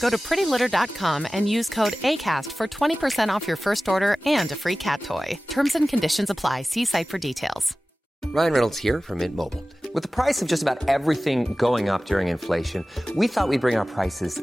Go to prettylitter.com and use code ACAST for 20% off your first order and a free cat toy. Terms and conditions apply. See site for details. Ryan Reynolds here from Mint Mobile. With the price of just about everything going up during inflation, we thought we'd bring our prices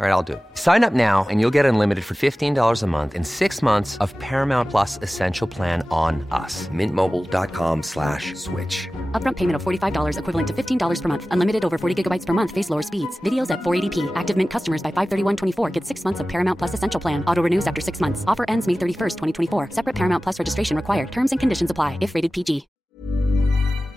All right, I'll do it. Sign up now and you'll get unlimited for $15 a month in six months of Paramount Plus Essential Plan on us. Mintmobile.com slash switch. Upfront payment of $45 equivalent to $15 per month. Unlimited over 40 gigabytes per month. Face lower speeds. Videos at 480p. Active Mint customers by 531.24 get six months of Paramount Plus Essential Plan. Auto renews after six months. Offer ends May 31st, 2024. Separate Paramount Plus registration required. Terms and conditions apply if rated PG.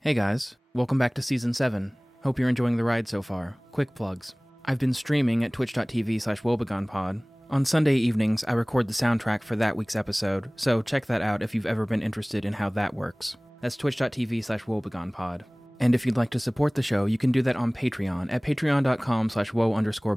Hey guys, welcome back to Season 7. Hope you're enjoying the ride so far. Quick plugs. I've been streaming at twitch.tv slash woebegonepod. On Sunday evenings, I record the soundtrack for that week's episode, so check that out if you've ever been interested in how that works. That's twitch.tv slash woebegonepod. And if you'd like to support the show, you can do that on Patreon at patreon.com slash woe underscore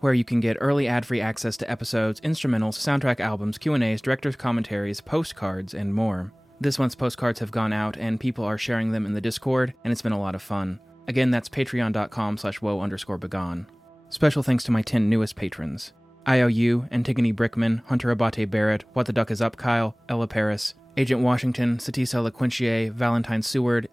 where you can get early ad-free access to episodes, instrumentals, soundtrack albums, Q&As, director's commentaries, postcards, and more. This month's postcards have gone out, and people are sharing them in the Discord, and it's been a lot of fun. Again, that's patreon.com slash woe underscore begone. Special thanks to my 10 newest patrons. IOU, Antigone Brickman, Hunter Abate Barrett, What the Duck is Up Kyle, Ella Paris, Agent Washington, Satisa LaQuintier, Valentine Seward,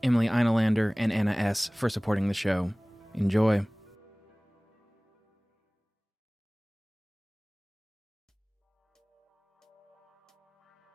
Emily Einolander, and Anna S. for supporting the show. Enjoy.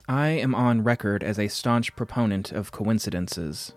I am on record as a staunch proponent of coincidences.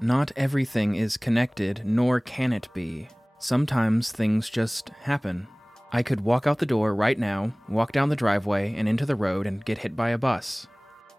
Not everything is connected, nor can it be. Sometimes things just happen. I could walk out the door right now, walk down the driveway and into the road and get hit by a bus.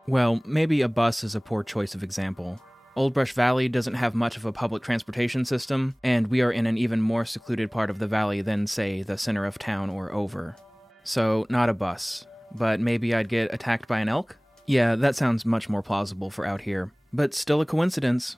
Well, maybe a bus is a poor choice of example. Old Brush Valley doesn't have much of a public transportation system, and we are in an even more secluded part of the valley than, say, the center of town or over. So, not a bus. But maybe I'd get attacked by an elk? Yeah, that sounds much more plausible for out here. But still a coincidence.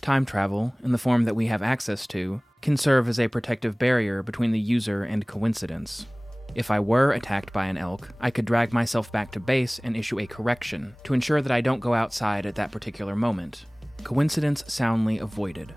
Time travel, in the form that we have access to, can serve as a protective barrier between the user and coincidence. If I were attacked by an elk, I could drag myself back to base and issue a correction to ensure that I don't go outside at that particular moment. Coincidence soundly avoided.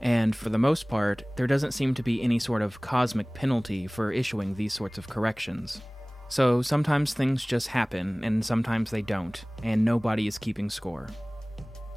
And for the most part, there doesn't seem to be any sort of cosmic penalty for issuing these sorts of corrections. So sometimes things just happen, and sometimes they don't, and nobody is keeping score.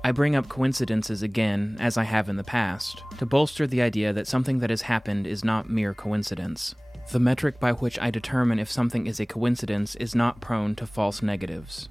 I bring up coincidences again, as I have in the past, to bolster the idea that something that has happened is not mere coincidence. The metric by which I determine if something is a coincidence is not prone to false negatives.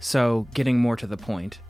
So, getting more to the point,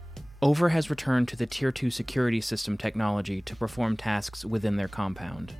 Over has returned to the Tier 2 security system technology to perform tasks within their compound.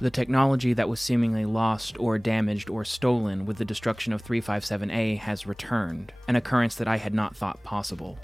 The technology that was seemingly lost or damaged or stolen with the destruction of 357A has returned, an occurrence that I had not thought possible.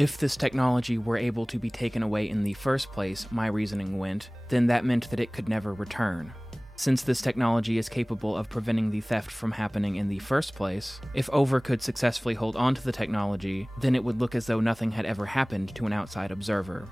If this technology were able to be taken away in the first place, my reasoning went, then that meant that it could never return. Since this technology is capable of preventing the theft from happening in the first place, if Over could successfully hold onto the technology, then it would look as though nothing had ever happened to an outside observer.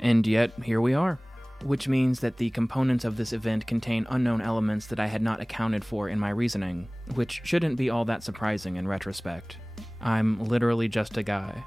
And yet, here we are. which means that the components of this event contain unknown elements that I had not accounted for in my reasoning, which shouldn't be all that surprising in retrospect. I'm literally just a guy.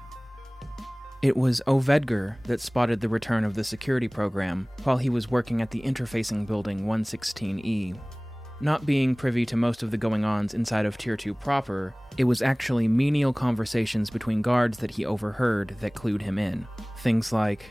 It was Ovedgar that spotted the return of the security program while he was working at the interfacing building 116E. Not being privy to most of the going ons inside of Tier 2 proper, it was actually menial conversations between guards that he overheard that clued him in. Things like,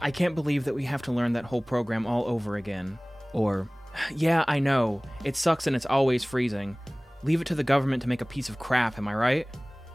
I can't believe that we have to learn that whole program all over again. Or, yeah, I know, it sucks and it's always freezing. Leave it to the government to make a piece of crap, am I right?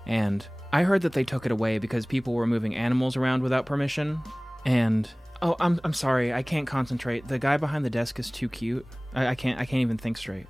And, I heard that they took it away because people were moving animals around without permission. And, oh, I'm, I'm sorry, I can't concentrate. The guy behind the desk is too cute. I, I can't, I can't even think straight.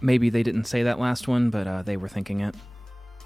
Maybe they didn't say that last one, but uh, they were thinking it.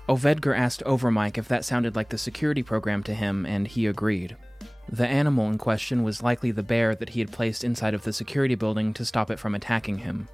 Ovedgar asked Overmike if that sounded like the security program to him, and he agreed. The animal in question was likely the bear that he had placed inside of the security building to stop it from attacking him.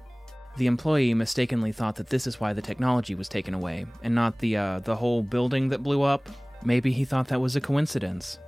The employee mistakenly thought that this is why the technology was taken away, and not the uh, the whole building that blew up. Maybe he thought that was a coincidence.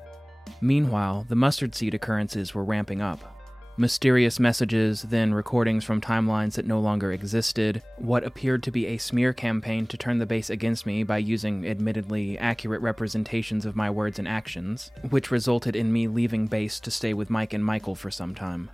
Meanwhile, the mustard seed occurrences were ramping up mysterious messages, then recordings from timelines that no longer existed, what appeared to be a smear campaign to turn the base against me by using admittedly accurate representations of my words and actions, which resulted in me leaving base to stay with Mike and Michael for some time.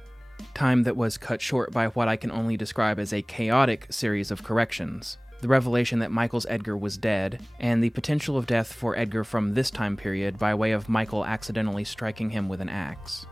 Time that was cut short by what I can only describe as a chaotic series of corrections. The revelation that Michael's Edgar was dead, and the potential of death for Edgar from this time period by way of Michael accidentally striking him with an axe.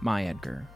My Edgar.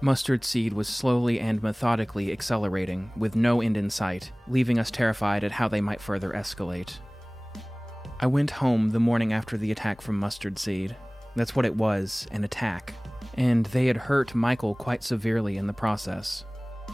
Mustard Seed was slowly and methodically accelerating, with no end in sight, leaving us terrified at how they might further escalate. I went home the morning after the attack from Mustard Seed. That's what it was an attack. And they had hurt Michael quite severely in the process.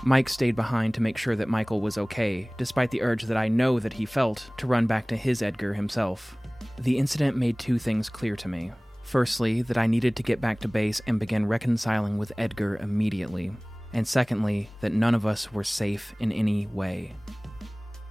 Mike stayed behind to make sure that Michael was okay, despite the urge that I know that he felt to run back to his Edgar himself. The incident made two things clear to me. Firstly, that I needed to get back to base and begin reconciling with Edgar immediately. And secondly, that none of us were safe in any way.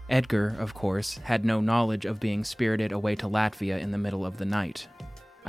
Edgar, of course, had no knowledge of being spirited away to Latvia in the middle of the night.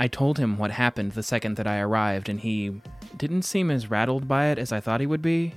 I told him what happened the second that I arrived, and he didn't seem as rattled by it as I thought he would be.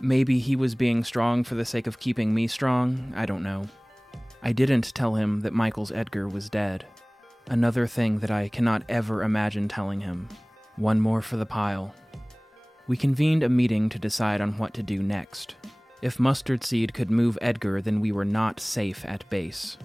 Maybe he was being strong for the sake of keeping me strong, I don't know. I didn't tell him that Michael's Edgar was dead. Another thing that I cannot ever imagine telling him. One more for the pile. We convened a meeting to decide on what to do next. If Mustard Seed could move Edgar, then we were not safe at base.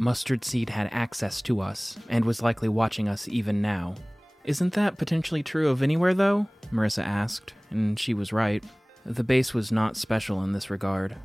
Mustard Seed had access to us, and was likely watching us even now. Isn't that potentially true of anywhere, though? Marissa asked, and she was right. The base was not special in this regard.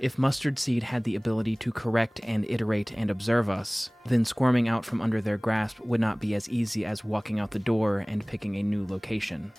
If Mustard Seed had the ability to correct and iterate and observe us, then squirming out from under their grasp would not be as easy as walking out the door and picking a new location.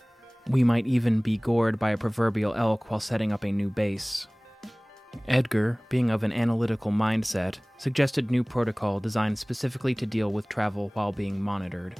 We might even be gored by a proverbial elk while setting up a new base. Edgar, being of an analytical mindset, suggested new protocol designed specifically to deal with travel while being monitored.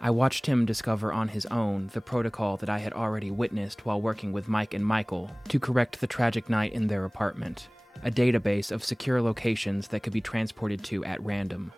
I watched him discover on his own the protocol that I had already witnessed while working with Mike and Michael to correct the tragic night in their apartment a database of secure locations that could be transported to at random.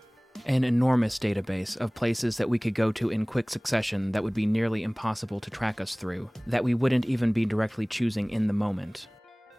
An enormous database of places that we could go to in quick succession that would be nearly impossible to track us through, that we wouldn't even be directly choosing in the moment.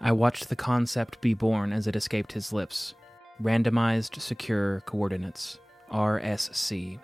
I watched the concept be born as it escaped his lips Randomized Secure Coordinates, RSC.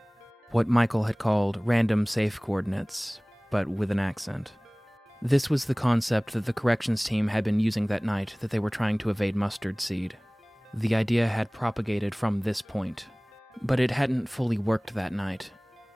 What Michael had called Random Safe Coordinates, but with an accent. This was the concept that the corrections team had been using that night that they were trying to evade Mustard Seed. The idea had propagated from this point. But it hadn't fully worked that night.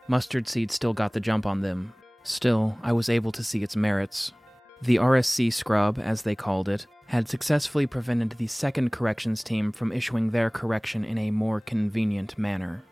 Mustard Seed still got the jump on them. Still, I was able to see its merits. The RSC scrub, as they called it, had successfully prevented the second corrections team from issuing their correction in a more convenient manner.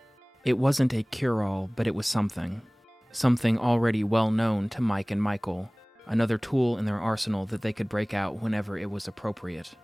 It wasn't a cure all, but it was something. Something already well known to Mike and Michael another tool in their arsenal that they could break out whenever it was appropriate.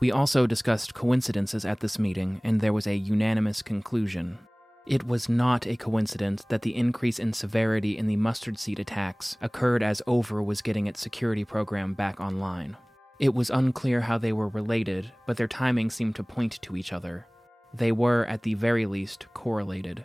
We also discussed coincidences at this meeting, and there was a unanimous conclusion. It was not a coincidence that the increase in severity in the mustard seed attacks occurred as Over was getting its security program back online. It was unclear how they were related, but their timing seemed to point to each other. They were, at the very least, correlated.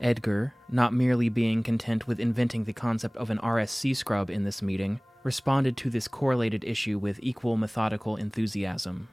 Edgar, not merely being content with inventing the concept of an RSC scrub in this meeting, responded to this correlated issue with equal methodical enthusiasm.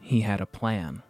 He had a plan.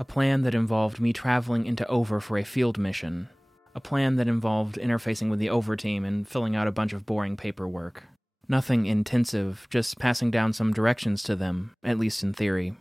A plan that involved me traveling into Over for a field mission. A plan that involved interfacing with the Over team and filling out a bunch of boring paperwork. Nothing intensive, just passing down some directions to them, at least in theory.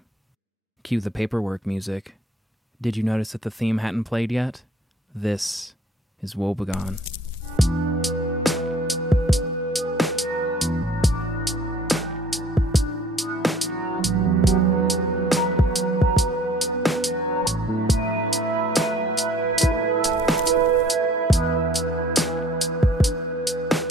Cue the paperwork music. Did you notice that the theme hadn't played yet? This is Woebegone.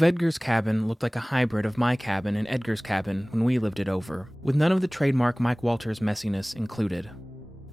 Ovedgar's cabin looked like a hybrid of my cabin and Edgar's cabin when we lived it over, with none of the trademark Mike Walters messiness included.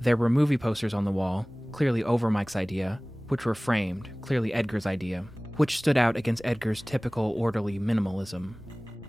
There were movie posters on the wall, clearly over Mike's idea, which were framed, clearly Edgar's idea, which stood out against Edgar's typical orderly minimalism.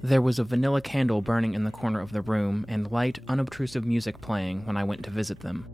There was a vanilla candle burning in the corner of the room and light, unobtrusive music playing when I went to visit them.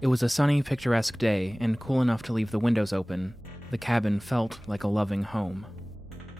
It was a sunny, picturesque day and cool enough to leave the windows open. The cabin felt like a loving home.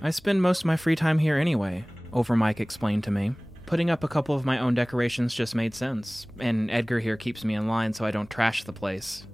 I spend most of my free time here anyway, Over Mike explained to me. Putting up a couple of my own decorations just made sense, and Edgar here keeps me in line so I don't trash the place.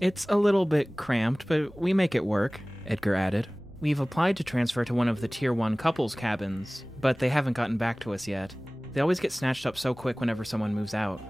It's a little bit cramped, but we make it work, Edgar added. We've applied to transfer to one of the Tier 1 couples cabins, but they haven't gotten back to us yet. They always get snatched up so quick whenever someone moves out.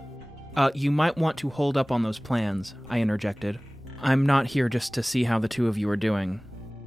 Uh, you might want to hold up on those plans, I interjected. I'm not here just to see how the two of you are doing.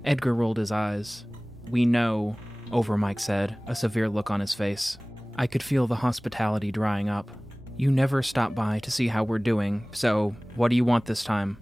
Edgar rolled his eyes. We know, Over Mike said, a severe look on his face. I could feel the hospitality drying up. You never stop by to see how we're doing, so what do you want this time?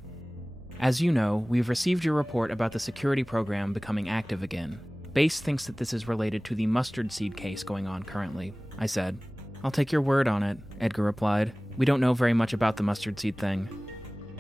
As you know, we've received your report about the security program becoming active again. Base thinks that this is related to the mustard seed case going on currently, I said. I'll take your word on it, Edgar replied. We don't know very much about the mustard seed thing.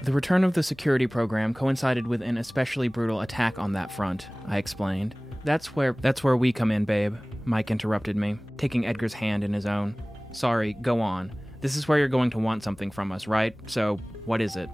The return of the security program coincided with an especially brutal attack on that front, I explained. That's where that's where we come in, babe. Mike interrupted me, taking Edgar's hand in his own. Sorry, go on. This is where you're going to want something from us, right? So, what is it?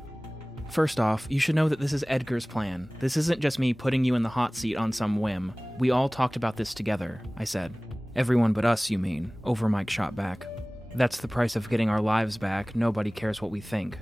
First off, you should know that this is Edgar's plan. This isn't just me putting you in the hot seat on some whim. We all talked about this together, I said. Everyone but us, you mean, over Mike shot back. That's the price of getting our lives back. Nobody cares what we think.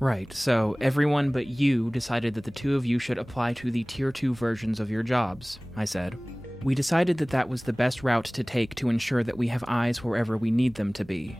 Right, so everyone but you decided that the two of you should apply to the Tier 2 versions of your jobs, I said. We decided that that was the best route to take to ensure that we have eyes wherever we need them to be.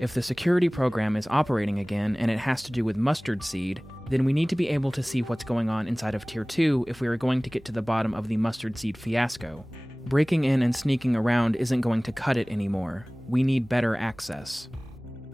If the security program is operating again and it has to do with mustard seed, then we need to be able to see what's going on inside of Tier 2 if we are going to get to the bottom of the mustard seed fiasco. Breaking in and sneaking around isn't going to cut it anymore. We need better access.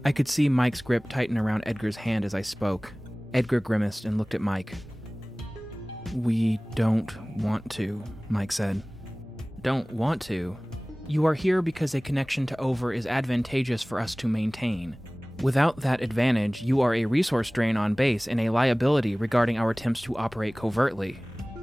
I could see Mike's grip tighten around Edgar's hand as I spoke. Edgar grimaced and looked at Mike. We don't want to, Mike said. Don't want to? You are here because a connection to Over is advantageous for us to maintain. Without that advantage, you are a resource drain on base and a liability regarding our attempts to operate covertly.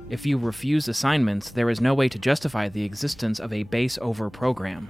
If you refuse assignments, there is no way to justify the existence of a base over program.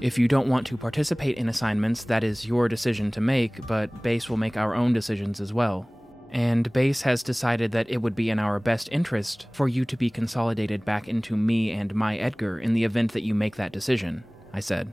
If you don't want to participate in assignments, that is your decision to make, but Base will make our own decisions as well. And Base has decided that it would be in our best interest for you to be consolidated back into me and my Edgar in the event that you make that decision, I said.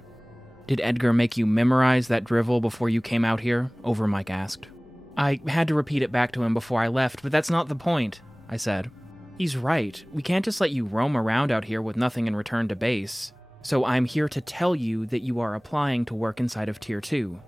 Did Edgar make you memorize that drivel before you came out here? Over Mike asked. I had to repeat it back to him before I left, but that's not the point, I said. He's right. We can't just let you roam around out here with nothing in return to base. So I'm here to tell you that you are applying to work inside of Tier 2.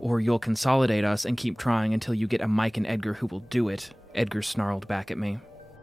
Or you'll consolidate us and keep trying until you get a Mike and Edgar who will do it, Edgar snarled back at me.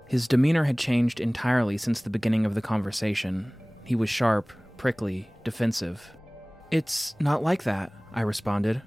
His demeanor had changed entirely since the beginning of the conversation. He was sharp, prickly, defensive. It's not like that, I responded.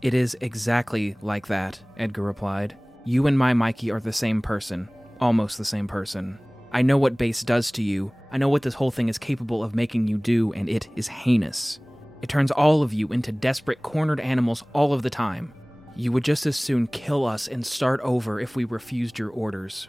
It is exactly like that, Edgar replied. You and my Mikey are the same person, almost the same person. I know what base does to you. I know what this whole thing is capable of making you do, and it is heinous. It turns all of you into desperate, cornered animals all of the time. You would just as soon kill us and start over if we refused your orders.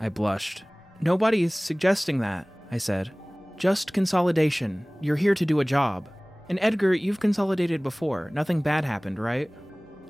I blushed. Nobody is suggesting that, I said. Just consolidation. You're here to do a job. And Edgar, you've consolidated before. Nothing bad happened, right?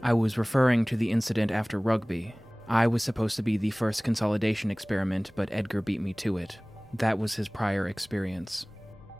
I was referring to the incident after rugby. I was supposed to be the first consolidation experiment, but Edgar beat me to it. That was his prior experience.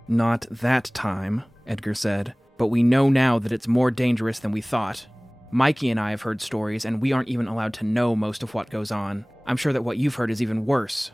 Not that time, Edgar said, but we know now that it's more dangerous than we thought. Mikey and I have heard stories, and we aren't even allowed to know most of what goes on. I'm sure that what you've heard is even worse.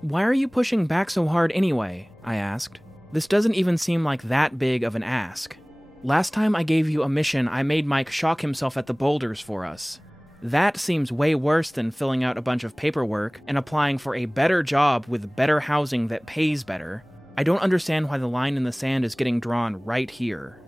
Why are you pushing back so hard anyway? I asked. This doesn't even seem like that big of an ask. Last time I gave you a mission, I made Mike shock himself at the boulders for us. That seems way worse than filling out a bunch of paperwork and applying for a better job with better housing that pays better. I don't understand why the line in the sand is getting drawn right here.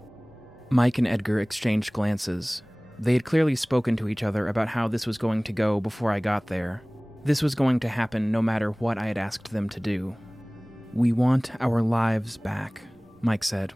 Mike and Edgar exchanged glances. They had clearly spoken to each other about how this was going to go before I got there. This was going to happen no matter what I had asked them to do. We want our lives back, Mike said.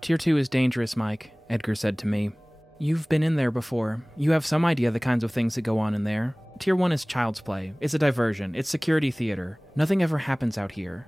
Tier 2 is dangerous, Mike, Edgar said to me. You've been in there before. You have some idea the kinds of things that go on in there. Tier 1 is child's play. It's a diversion. It's security theater. Nothing ever happens out here.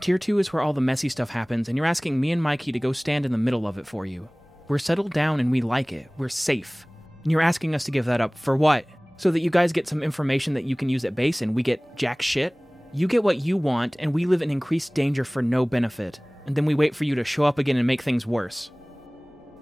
Tier 2 is where all the messy stuff happens, and you're asking me and Mikey to go stand in the middle of it for you. We're settled down and we like it. We're safe. And you're asking us to give that up for what? So that you guys get some information that you can use at base and we get jack shit? You get what you want, and we live in increased danger for no benefit. And then we wait for you to show up again and make things worse.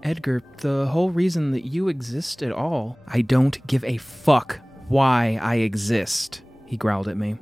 Edgar, the whole reason that you exist at all. I don't give a fuck why I exist, he growled at me.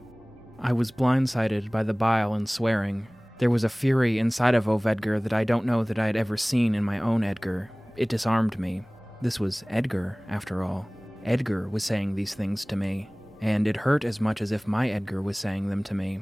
I was blindsided by the bile and swearing. There was a fury inside of Ovedgar that I don't know that I had ever seen in my own Edgar. It disarmed me. This was Edgar, after all. Edgar was saying these things to me, and it hurt as much as if my Edgar was saying them to me.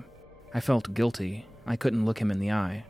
I felt guilty. I couldn't look him in the eye.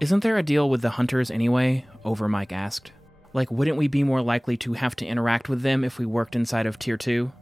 Isn't there a deal with the hunters anyway? Over Mike asked. Like, wouldn't we be more likely to have to interact with them if we worked inside of Tier 2?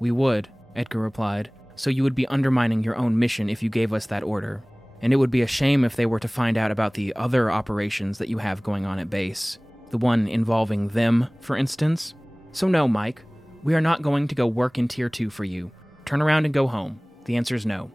We would, Edgar replied. So you would be undermining your own mission if you gave us that order. And it would be a shame if they were to find out about the other operations that you have going on at base. The one involving them, for instance. So, no, Mike. We are not going to go work in Tier 2 for you. Turn around and go home. The answer is no.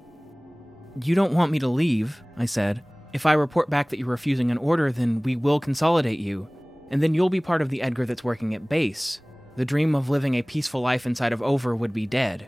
You don't want me to leave, I said. If I report back that you're refusing an order, then we will consolidate you. And then you'll be part of the Edgar that's working at base. The dream of living a peaceful life inside of Over would be dead.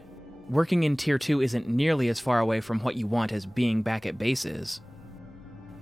Working in Tier 2 isn't nearly as far away from what you want as being back at base is.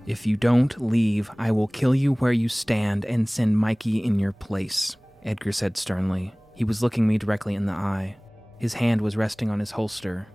If you don't leave, I will kill you where you stand and send Mikey in your place, Edgar said sternly. He was looking me directly in the eye. His hand was resting on his holster.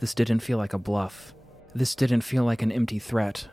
This didn't feel like a bluff. This didn't feel like an empty threat.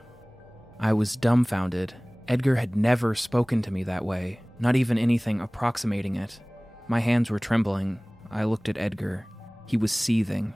I was dumbfounded. Edgar had never spoken to me that way, not even anything approximating it. My hands were trembling. I looked at Edgar. He was seething.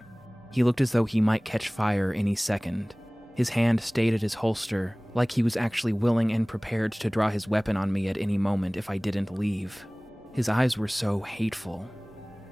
He looked as though he might catch fire any second. His hand stayed at his holster, like he was actually willing and prepared to draw his weapon on me at any moment if I didn't leave. His eyes were so hateful.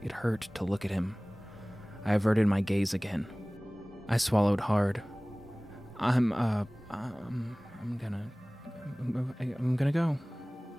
It hurt to look at him. I averted my gaze again. I swallowed hard. I'm, uh, um, I'm gonna. I'm gonna go,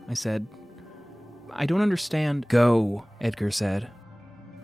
I said. I don't understand. Go, Edgar said.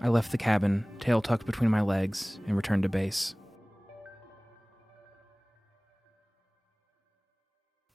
I left the cabin, tail tucked between my legs, and returned to base.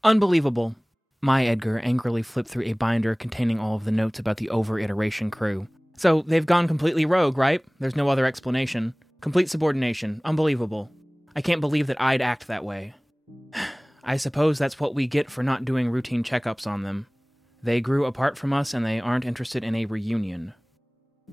Unbelievable. My Edgar angrily flipped through a binder containing all of the notes about the over iteration crew. So they've gone completely rogue, right? There's no other explanation. Complete subordination. Unbelievable. I can't believe that I'd act that way. I suppose that's what we get for not doing routine checkups on them. They grew apart from us and they aren't interested in a reunion.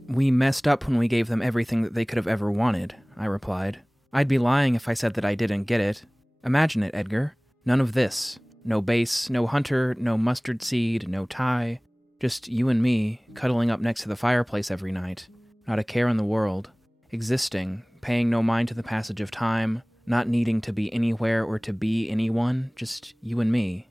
We messed up when we gave them everything that they could have ever wanted, I replied. I'd be lying if I said that I didn't get it. Imagine it, Edgar. None of this. No base, no hunter, no mustard seed, no tie. Just you and me, cuddling up next to the fireplace every night. Not a care in the world. Existing, paying no mind to the passage of time, not needing to be anywhere or to be anyone, just you and me.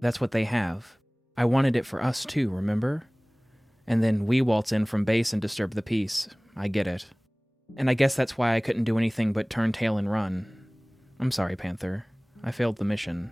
That's what they have. I wanted it for us too, remember? And then we waltz in from base and disturb the peace. I get it. And I guess that's why I couldn't do anything but turn tail and run. I'm sorry, Panther. I failed the mission.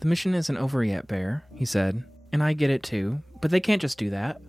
The mission isn't over yet, Bear, he said. And I get it too, but they can't just do that.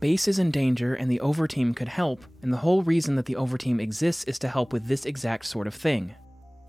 Base is in danger and the Overteam could help, and the whole reason that the Overteam exists is to help with this exact sort of thing.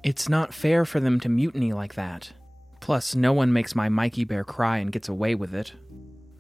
It's not fair for them to mutiny like that. Plus, no one makes my Mikey Bear cry and gets away with it.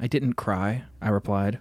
I didn't cry, I replied.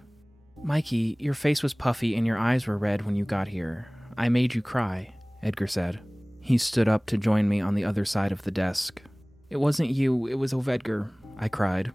Mikey, your face was puffy and your eyes were red when you got here. I made you cry, Edgar said. He stood up to join me on the other side of the desk. It wasn't you, it was Ovedgar, I cried.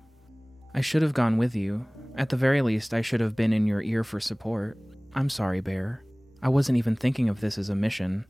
I should have gone with you. At the very least, I should have been in your ear for support. I'm sorry, Bear. I wasn't even thinking of this as a mission.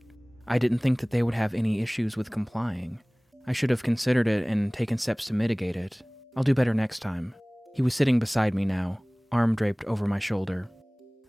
I didn't think that they would have any issues with complying. I should have considered it and taken steps to mitigate it. I'll do better next time. He was sitting beside me now, arm draped over my shoulder.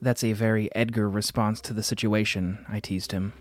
That's a very Edgar response to the situation, I teased him.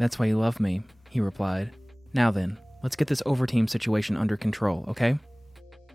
That's why you love me, he replied. Now then, let's get this overteam situation under control, okay?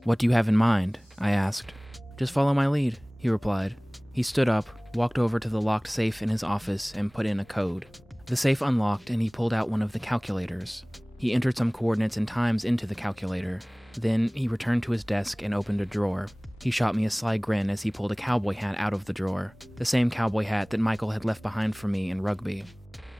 What do you have in mind? I asked. Just follow my lead, he replied. He stood up, walked over to the locked safe in his office, and put in a code. The safe unlocked, and he pulled out one of the calculators. He entered some coordinates and times into the calculator. Then he returned to his desk and opened a drawer. He shot me a sly grin as he pulled a cowboy hat out of the drawer, the same cowboy hat that Michael had left behind for me in rugby.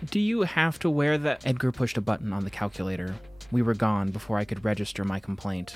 Do you have to wear that? Edgar pushed a button on the calculator. We were gone before I could register my complaint.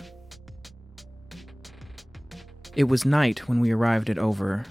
It was night when we arrived at Over.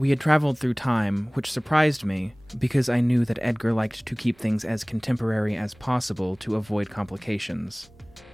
We had traveled through time, which surprised me, because I knew that Edgar liked to keep things as contemporary as possible to avoid complications.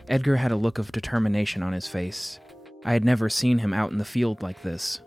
Edgar had a look of determination on his face. I had never seen him out in the field like this.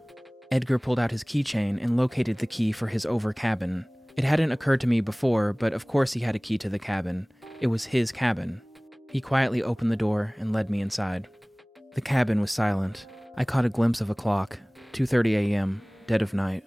Edgar pulled out his keychain and located the key for his over cabin. It hadn't occurred to me before, but of course he had a key to the cabin. It was his cabin. He quietly opened the door and led me inside. The cabin was silent. I caught a glimpse of a clock, 2:30 a.m., dead of night.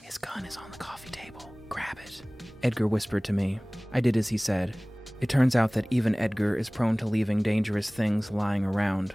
His gun is on the coffee table. Grab it. Edgar whispered to me. I did as he said. It turns out that even Edgar is prone to leaving dangerous things lying around.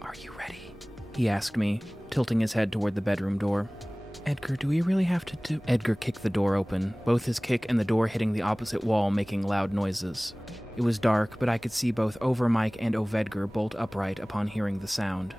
Are you ready? He asked me, tilting his head toward the bedroom door. Edgar, do we really have to do. Edgar kicked the door open, both his kick and the door hitting the opposite wall making loud noises. It was dark, but I could see both Overmike and Ovedgar bolt upright upon hearing the sound.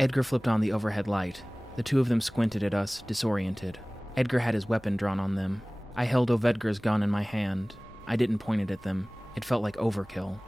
Edgar flipped on the overhead light. The two of them squinted at us, disoriented. Edgar had his weapon drawn on them. I held Ovedgar's gun in my hand. I didn't point it at them. It felt like overkill.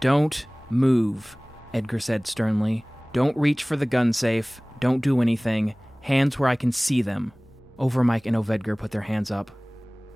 Don't move, Edgar said sternly. Don't reach for the gun safe. Don't do anything. Hands where I can see them. Overmike and Ovedgar put their hands up.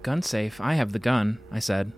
Gun safe? I have the gun, I said.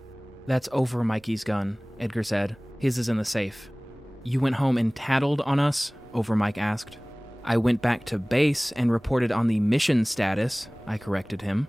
That's over Mikey's gun, Edgar said. His is in the safe. You went home and tattled on us? Overmike asked. I went back to base and reported on the mission status, I corrected him.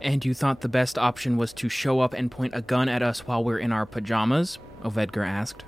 And you thought the best option was to show up and point a gun at us while we're in our pajamas? Ovedgar asked.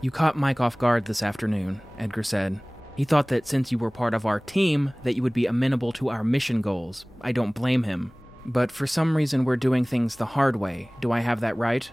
You caught Mike off guard this afternoon, Edgar said. He thought that since you were part of our team, that you would be amenable to our mission goals. I don't blame him. But for some reason, we're doing things the hard way. Do I have that right?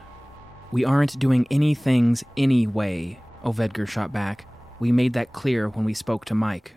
We aren't doing any things anyway, Ovedgar shot back. We made that clear when we spoke to Mike.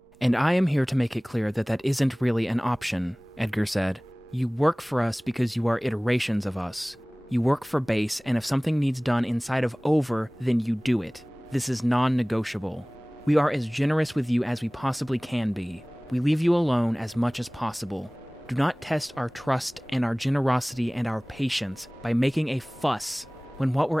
And I am here to make it clear that that isn't really an option, Edgar said. You work for us because you are iterations of us. You work for base, and if something needs done inside of over, then you do it. This is non negotiable. We are as generous with you as we possibly can be. We leave you alone as much as possible. Do not test our trust and our generosity and our patience by making a fuss when what we're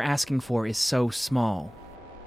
asking for is so small.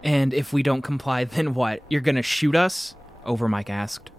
And if we don't comply, then what? You're gonna shoot us? Overmike asked.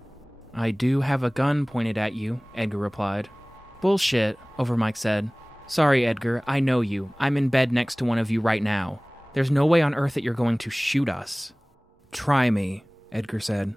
I do have a gun pointed at you, Edgar replied. Bullshit, Overmike said. Sorry, Edgar, I know you. I'm in bed next to one of you right now. There's no way on earth that you're going to shoot us. Try me, Edgar said.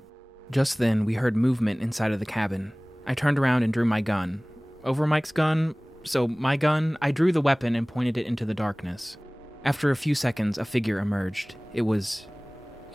Just then, we heard movement inside of the cabin. I turned around and drew my gun. Over Mike's gun, so my gun, I drew the weapon and pointed it into the darkness. After a few seconds, a figure emerged. It was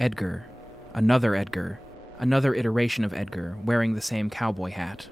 Edgar. Another Edgar. Another iteration of Edgar, wearing the same cowboy hat.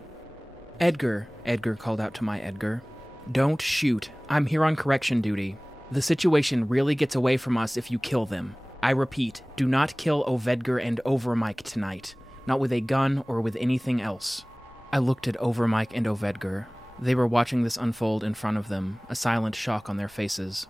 Edgar, Edgar called out to my Edgar. Don't shoot. I'm here on correction duty. The situation really gets away from us if you kill them. I repeat, do not kill Ovedgar and Overmike tonight. not with a gun or with anything else. I looked at Overmike and Ovedgar. They were watching this unfold in front of them, a silent shock on their faces.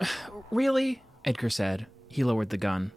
really? Edgar said. He lowered the gun.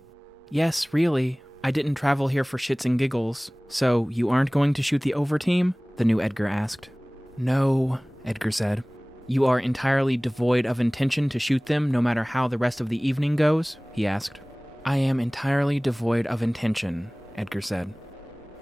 Yes, really. I didn't travel here for shits and giggles. So, you aren't going to shoot the over team? The new Edgar asked. No, Edgar said. You are entirely devoid of intention to shoot them no matter how the rest of the evening goes? He asked. I am entirely devoid of intention, Edgar said.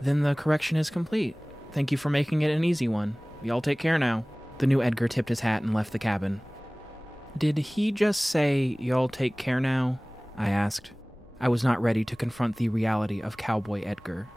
Then the correction is complete. Thank you for making it an easy one. Y'all take care now. The new Edgar tipped his hat and left the cabin. Did he just say, Y'all take care now? I asked. I was not ready to confront the reality of Cowboy Edgar.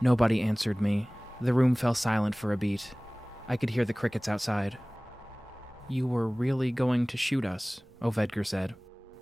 Nobody answered me. The room fell silent for a beat. I could hear the crickets outside. You were really going to shoot us, Ovedgar said.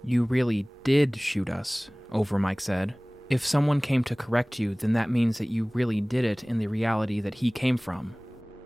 You really did shoot us, Overmike said. If someone came to correct you, then that means that you really did it in the reality that he came from.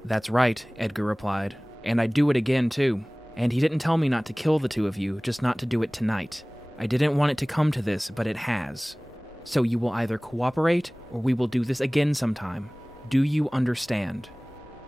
That's right, Edgar replied. And I'd do it again, too. And he didn't tell me not to kill the two of you, just not to do it tonight. I didn't want it to come to this, but it has. So you will either cooperate, or we will do this again sometime. Do you understand?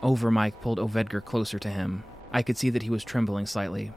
Overmike pulled Ovedgar closer to him. I could see that he was trembling slightly.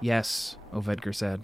Yes, Ovedgar said.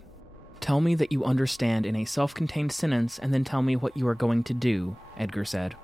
Tell me that you understand in a self contained sentence, and then tell me what you are going to do, Edgar said.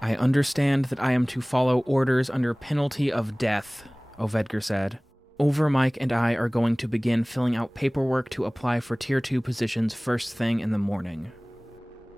I understand that I am to follow orders under penalty of death, Ovedgar said. Overmike and I are going to begin filling out paperwork to apply for Tier 2 positions first thing in the morning.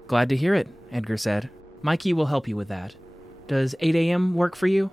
Glad to hear it, Edgar said. Mikey will help you with that. Does 8 a.m. work for you?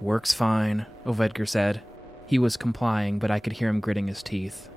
Works fine, Ovedgar said. He was complying, but I could hear him gritting his teeth.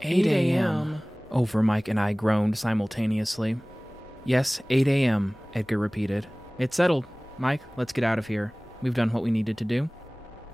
8 a.m. Overmike and I groaned simultaneously. Yes, 8 a.m., Edgar repeated. It's settled. Mike, let's get out of here. We've done what we needed to do.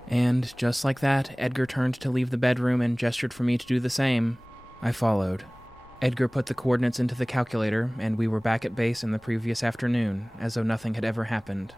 And just like that, Edgar turned to leave the bedroom and gestured for me to do the same. I followed. Edgar put the coordinates into the calculator, and we were back at base in the previous afternoon, as though nothing had ever happened.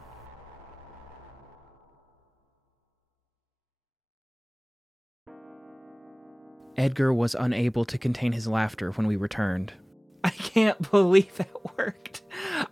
Edgar was unable to contain his laughter when we returned. I can't believe that worked.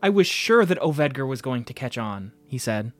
I was sure that Ovedgar was going to catch on, he said.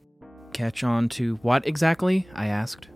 Catch on to what exactly? I asked.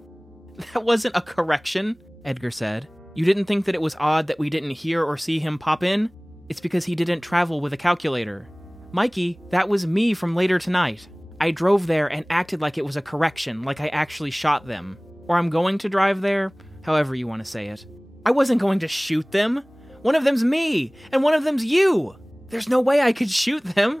That wasn't a correction, Edgar said. You didn't think that it was odd that we didn't hear or see him pop in? It's because he didn't travel with a calculator. Mikey, that was me from later tonight. I drove there and acted like it was a correction, like I actually shot them. Or I'm going to drive there, however you want to say it. I wasn't going to shoot them. One of them's me, and one of them's you. There's no way I could shoot them.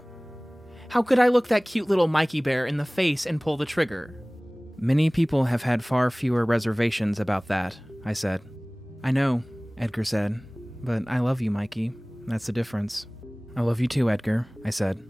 How could I look that cute little Mikey bear in the face and pull the trigger? Many people have had far fewer reservations about that, I said. I know, Edgar said, but I love you, Mikey. That's the difference. I love you too, Edgar, I said.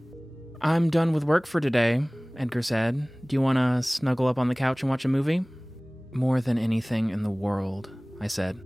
I'm done with work for today, Edgar said. Do you want to snuggle up on the couch and watch a movie? More than anything in the world, I said.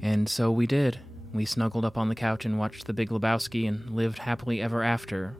And so we did. We snuggled up on the couch and watched The Big Lebowski and lived happily ever after.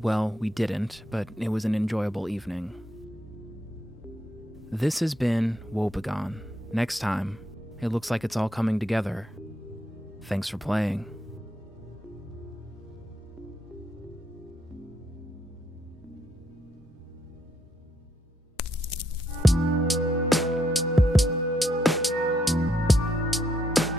Well, we didn't, but it was an enjoyable evening. This has been Woebegone. Next time, it looks like it's all coming together. Thanks for playing.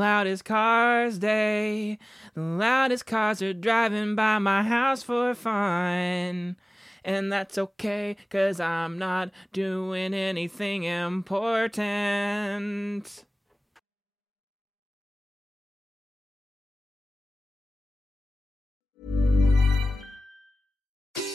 It is loud as cars day. The loudest cars are driving by my house for fun. And that's okay, cause I'm not doing anything important.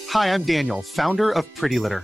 Hi, I'm Daniel, founder of Pretty Litter.